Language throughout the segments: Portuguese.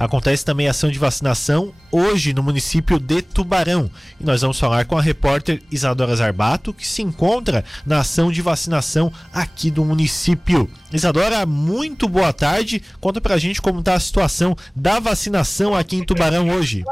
acontece também ação de vacinação hoje no município de Tubarão. E nós vamos falar com a repórter Isadora Zarbato, que se encontra na ação de vacinação aqui do município. Isadora, muito boa tarde. Conta pra gente como está a situação da vacinação aqui em Tubarão hoje.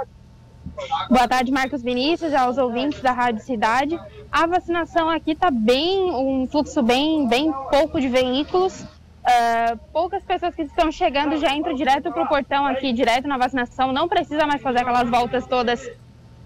Boa tarde, Marcos Vinícius, aos ouvintes da Rádio Cidade. A vacinação aqui está bem, um fluxo bem, bem pouco de veículos. Uh, poucas pessoas que estão chegando já entram direto para o portão aqui, direto na vacinação. Não precisa mais fazer aquelas voltas todas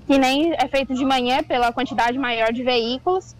que nem é feito de manhã pela quantidade maior de veículos.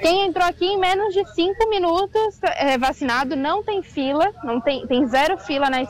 Quem entrou aqui em menos de cinco minutos é vacinado, não tem fila, não tem, tem zero fila na,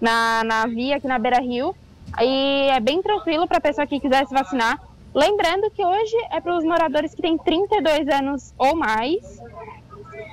na, na via aqui na Beira Rio. Aí é bem tranquilo para a pessoa que quiser se vacinar. Lembrando que hoje é para os moradores que têm 32 anos ou mais.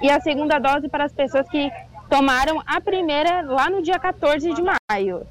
E a segunda dose para as pessoas que tomaram a primeira lá no dia 14 de maio.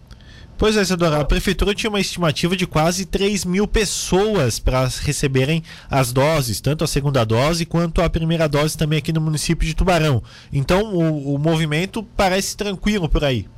Pois é, Isadora, a prefeitura tinha uma estimativa de quase 3 mil pessoas para receberem as doses, tanto a segunda dose quanto a primeira dose também aqui no município de Tubarão. Então o, o movimento parece tranquilo por aí.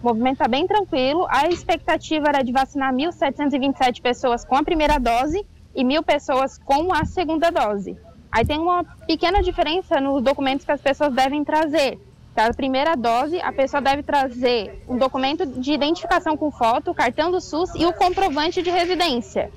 O movimento está bem tranquilo. A expectativa era de vacinar 1.727 pessoas com a primeira dose e mil pessoas com a segunda dose. Aí tem uma pequena diferença nos documentos que as pessoas devem trazer. Para a primeira dose, a pessoa deve trazer um documento de identificação com foto, o cartão do SUS e o comprovante de residência.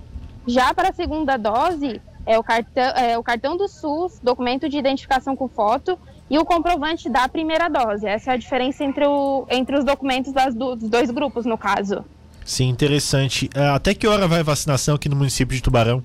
Já para a segunda dose, é o cartão, é o cartão do SUS, documento de identificação com foto e o comprovante da primeira dose. Essa é a diferença entre, o, entre os documentos das, dos dois grupos, no caso. Sim, interessante. É, até que hora vai a vacinação aqui no município de Tubarão?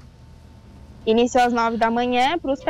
Iniciou às 9 da manhã, para os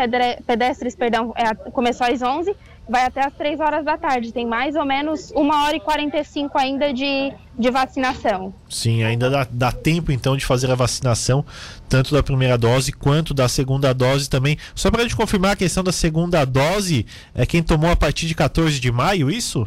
pedestres, perdão, é, começou às 11, vai até às 3 horas da tarde. Tem mais ou menos 1 hora e 45 ainda de, de vacinação. Sim, ainda dá, dá tempo então de fazer a vacinação, tanto da primeira dose quanto da segunda dose também. Só para a gente confirmar a questão da segunda dose, é quem tomou a partir de 14 de maio, isso?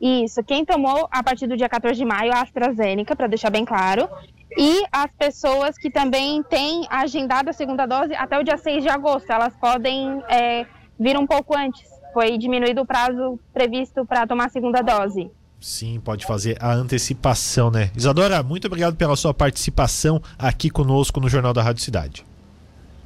Isso, quem tomou a partir do dia 14 de maio a AstraZeneca, para deixar bem claro, e as pessoas que também têm agendado a segunda dose até o dia 6 de agosto, elas podem é, vir um pouco antes. Foi diminuído o prazo previsto para tomar a segunda dose. Sim, pode fazer a antecipação, né? Isadora, muito obrigado pela sua participação aqui conosco no Jornal da Rádio Cidade.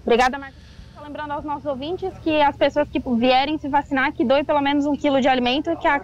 Obrigada, Marcos. Lembrando aos nossos ouvintes que as pessoas que vierem se vacinar, que doem pelo menos um quilo de alimento, que a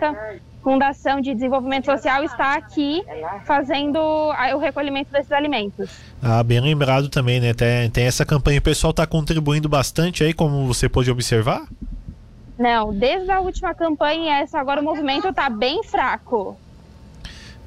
Fundação de Desenvolvimento Social está aqui fazendo o recolhimento desses alimentos. Ah, bem lembrado também, né? Tem, tem essa campanha, o pessoal está contribuindo bastante aí, como você pôde observar? Não, desde a última campanha essa agora o movimento está bem fraco.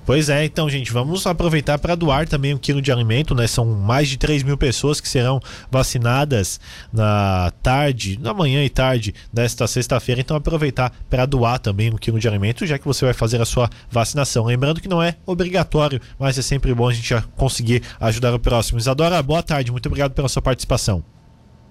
Pois é, então, gente, vamos aproveitar para doar também um quilo de alimento, né? São mais de 3 mil pessoas que serão vacinadas na tarde, na manhã e tarde desta sexta-feira. Então, aproveitar para doar também um quilo de alimento, já que você vai fazer a sua vacinação. Lembrando que não é obrigatório, mas é sempre bom a gente conseguir ajudar o próximo. Isadora, boa tarde, muito obrigado pela sua participação.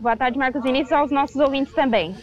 Boa tarde, Marcos Vinícius, aos nossos ouvintes também.